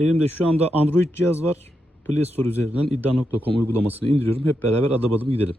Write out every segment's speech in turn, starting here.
Elimde şu anda Android cihaz var. Play Store üzerinden iddia.com uygulamasını indiriyorum. Hep beraber adım adım gidelim.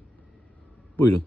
Buyurun.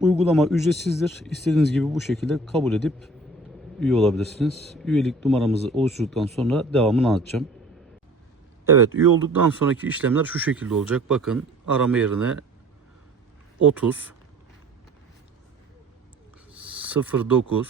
Uygulama ücretsizdir. İstediğiniz gibi bu şekilde kabul edip üye olabilirsiniz. Üyelik numaramızı oluşturduktan sonra devamını anlatacağım. Evet üye olduktan sonraki işlemler şu şekilde olacak. Bakın arama yerine 30 09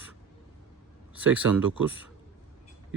89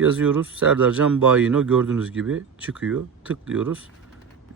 yazıyoruz. Serdarcan Bayino gördüğünüz gibi çıkıyor. Tıklıyoruz.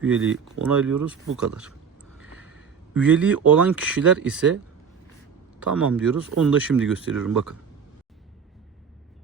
Üyeliği onaylıyoruz. Bu kadar. Üyeliği olan kişiler ise tamam diyoruz. Onu da şimdi gösteriyorum. Bakın.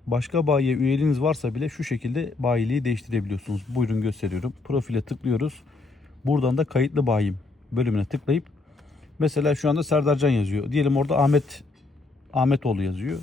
Başka bayiye üyeliğiniz varsa bile şu şekilde bayiliği değiştirebiliyorsunuz. Buyurun gösteriyorum. Profile tıklıyoruz. Buradan da kayıtlı bayim bölümüne tıklayıp mesela şu anda Serdarcan yazıyor. Diyelim orada Ahmet Ahmetoğlu yazıyor.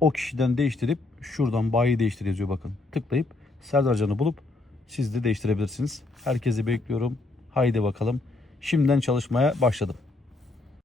O kişiden değiştirip şuradan bayi değiştir yazıyor bakın. Tıklayıp Serdarcan'ı bulup siz de değiştirebilirsiniz. Herkesi bekliyorum. Haydi bakalım. Şimdiden çalışmaya başladım.